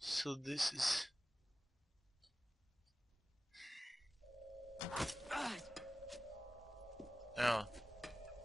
So this is Oh,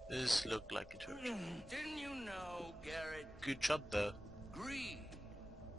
this looked like a church. Didn't you know, Garrett? Good job though. Greed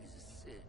is a sin,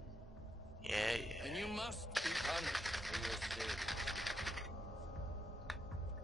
Yeah, yeah. and you must be punished for your sin.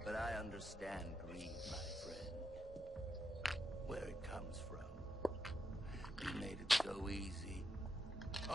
But I understand greed, my friend. Where it comes from.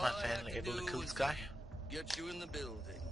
My I family able to kill this guy? Get you in the building.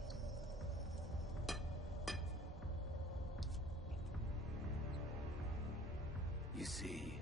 You see,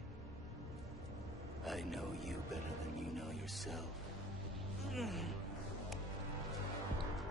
I know you better than you know yourself.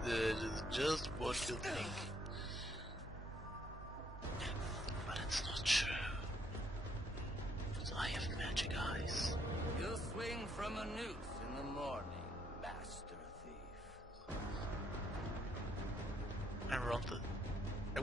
This is just what you think. But it's not true. 'Cause I have magic eyes. You'll swing from a noose in the morning,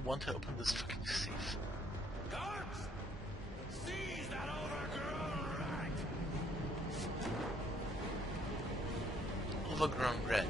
want to open this fucking safe. Guards! Seize that overgrown rat! Overgrown red.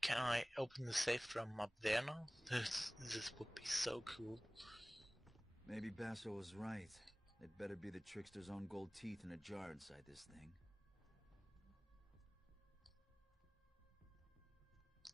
Can I open the safe from up there now? This, this would be so cool. Maybe Basso was right. It better be the trickster's own gold teeth in a jar inside this thing.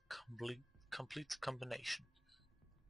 Complete, complete combination.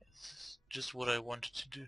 It's just what I wanted to do.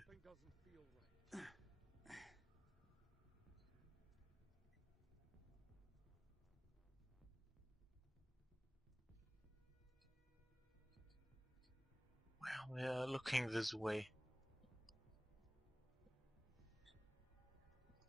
Well, we are looking this way.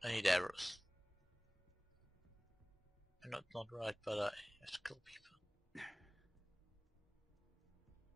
I need arrows. I'm not not right, but I have to kill people.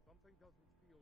Something doesn't feel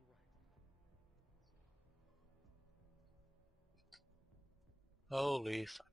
right. Holy fuck.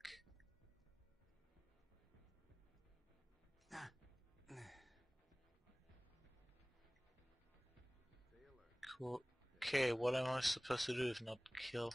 Cool. Okay, what am I supposed to do if not kill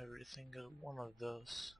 every single one of those?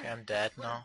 Okay, I'm dead now.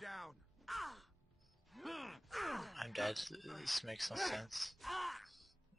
I'm dead. This makes no sense.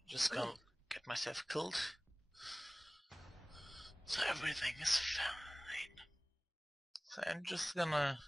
Just gonna get myself killed. So everything is fine. So I'm just gonna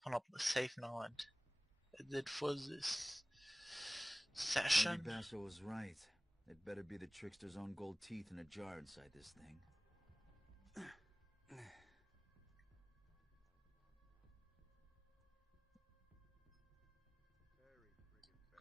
open up the safe now and that's it for this session. Maybe Basso was right. It better be the trickster's own gold teeth in a jar inside this thing.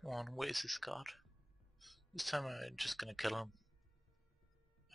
Come on, where's this guard? This time I'm just gonna kill him.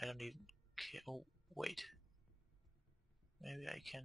I don't even care. Oh, wait. Maybe I can.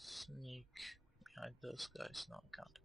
Sneak behind those guys. No, I can't.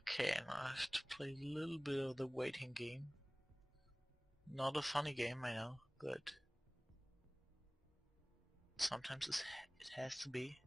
Okay, now I have to play a little bit of the waiting game. Not a funny game, I know, but sometimes it has to be.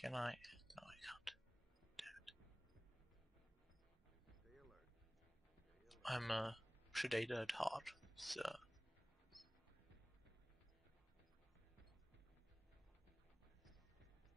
Can I? No, I can't. Damn it. I'm a predator at heart, so.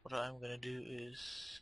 What I'm gonna do is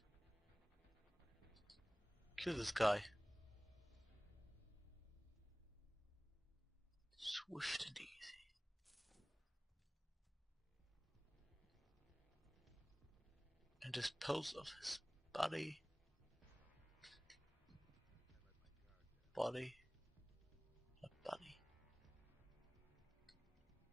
kill this guy. Swift and easy. And dispose of his. Body. Body.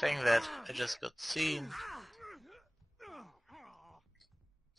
Thing that I just got seen.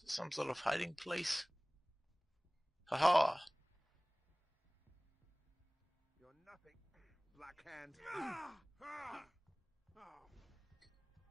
Some sort of hiding place. Haha! -Ha. You're nothing, Black Hand.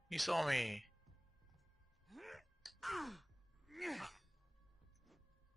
You saw me.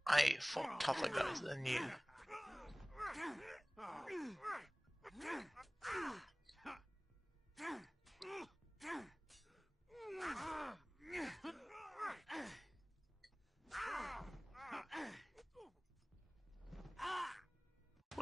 I fought tougher guys than you.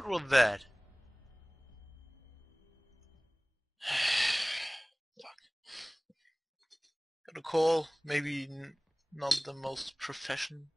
What was that? Fuck. Got a call, maybe n- not the most profession.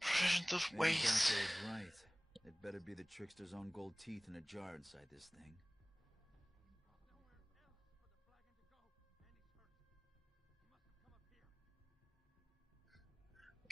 Proficient of Maybe ways. Basso was right. It better be the trickster's own gold teeth in a jar inside this thing.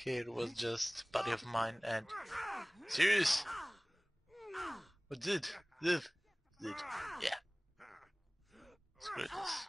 It was just buddy of mine and serious. What did? Did? Did? Yeah. Screw this.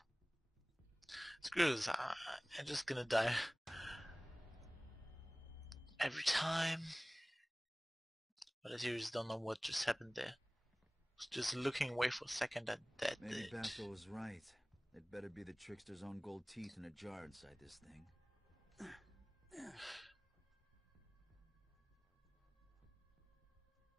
Screw this. I, I'm just gonna die every time. But I seriously don't know what just happened there. Was just looking away for a second and that Maybe did. Basso was right. It better be the trickster's own gold teeth in a jar inside this thing.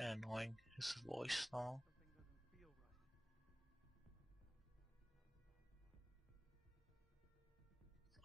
Kinda annoying, his voice now.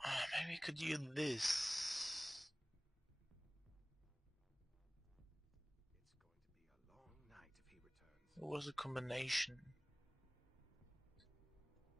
Ah, maybe we could use this. It was a combination.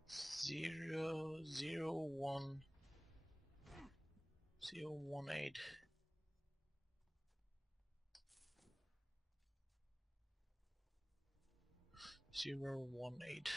Zero zero one zero one eight. Zero one eight.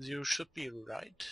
Zero should be right.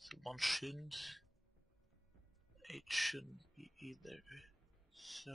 So one shouldn't. Eight shouldn't be either. So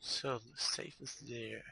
So the safe is there.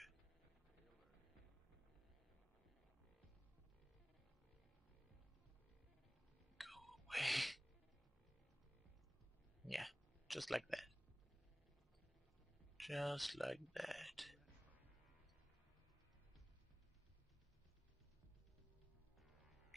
Yeah, just like that. Just like that.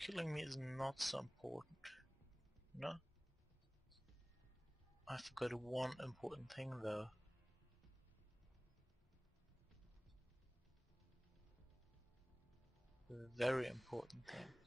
Killing me is not so important. No? I forgot one important thing though. very important thing.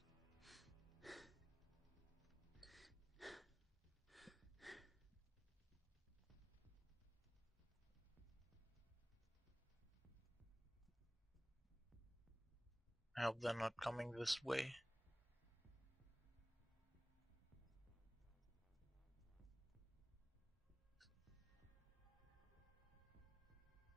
I hope they're not coming this way.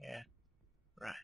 Yeah, right.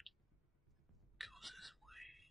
Goes this way.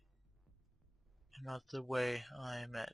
And not the way I'm at.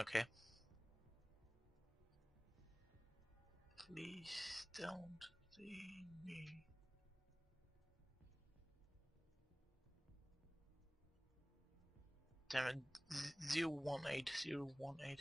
Okay. Please don't see me. Damn it, zero one eight zero one eight.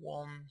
One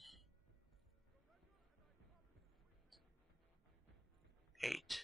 eight.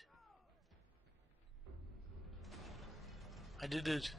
I did it.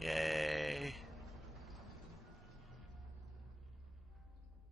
Yay.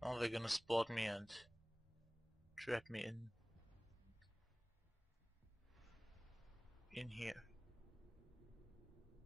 Now they're gonna spot me and trap me in in here.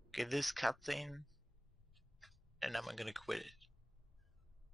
Okay, this cutscene and I'm gonna quit it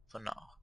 for now.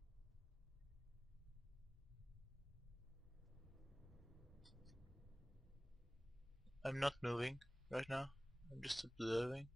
I'm not moving right now. I'm just observing.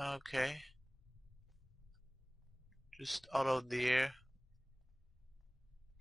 Okay. Just out of the air.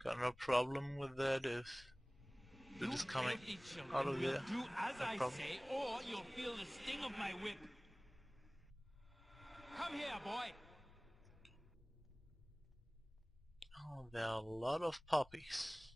Got no problem with that if it is coming out of there. Do as No I problem. say, or you'll feel the sting of my whip. Come here, boy. Oh, there are a lot of puppies.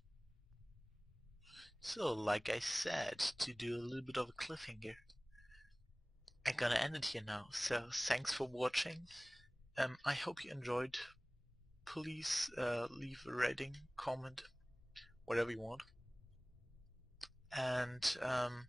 So, like I said, to do a little bit of a cliffhanger, I'm gonna end it here now. So, thanks for watching. Um, I hope you enjoyed. Please uh, leave a rating, comment, whatever you want. And um,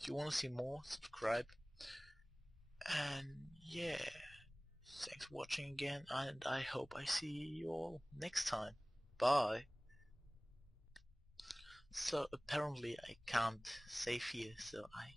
if you want to see more, subscribe. And yeah. Thanks for watching again, and I hope I see you all next time. Bye. So apparently I can't save here, so I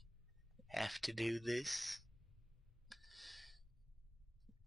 have to do this.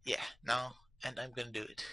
Yeah, now, and I'm gonna do it.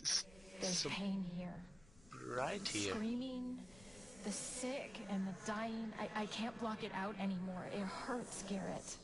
Is There's pain here. bright here. Screaming, the sick and the dying. I, I can't block it out anymore. It hurts, Garrett.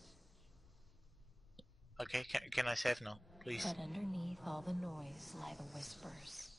Okay, can, can I save now, please? But underneath all the noise lie the whispers.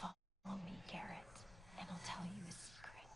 Follow me, Garrett, and I'll tell you a secret.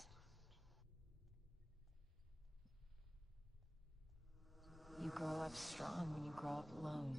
You grow up strong when you grow up alone.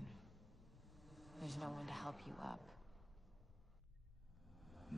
There's no one to help you up.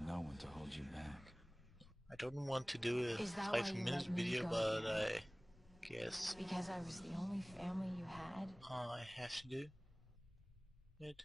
No one to hold you back. I don't want to do a Is that why five you minute video, but? I guess Because I was the only family you had? Oh, I have to do it.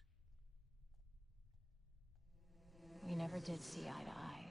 We never did see eye to eye.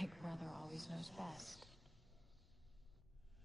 Big brother always knows best.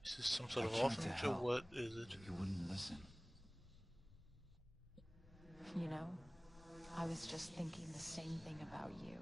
Is this some sort I of tried orphanage or what is it? You wouldn't listen. You know, I was just thinking the same thing about you.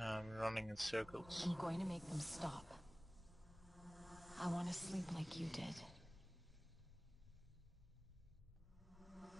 I'm running in circles. I'm going to make them stop. I want to sleep like you did.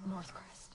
Northcrest.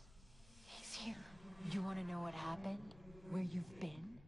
He's here. You want to know what happened? Where you've been?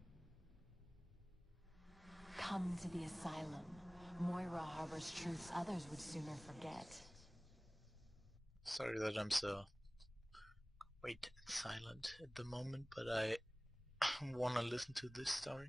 Come to the asylum. Moira harbors truths others would sooner forget. Sorry that I'm so wait and silent at the moment, but I wanna listen to this story.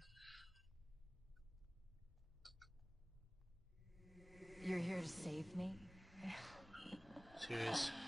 You're here to save me? Serious.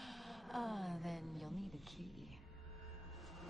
Ah, then you'll need a key.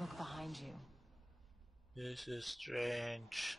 Look behind you. This is strange.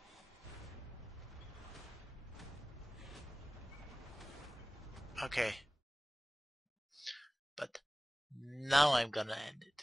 Okay. But now I'm gonna end it.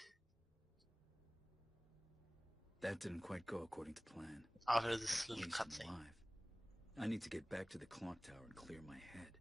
That didn't quite go according to plan. After this little cutscene. I need to get back to the clock tower and clear my head.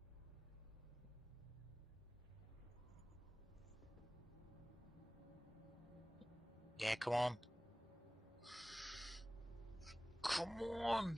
Yeah, come on. Come on!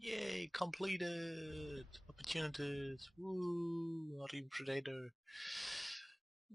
Yay, completed! Opportunities! Woo! Not even Predator!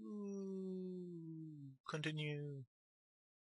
Woo! Continue!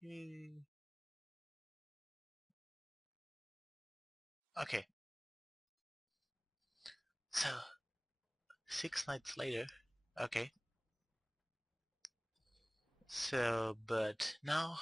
Yay! Okay. So, six nights later, okay. So, but now,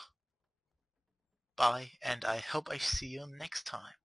bye, and I hope I see you next time.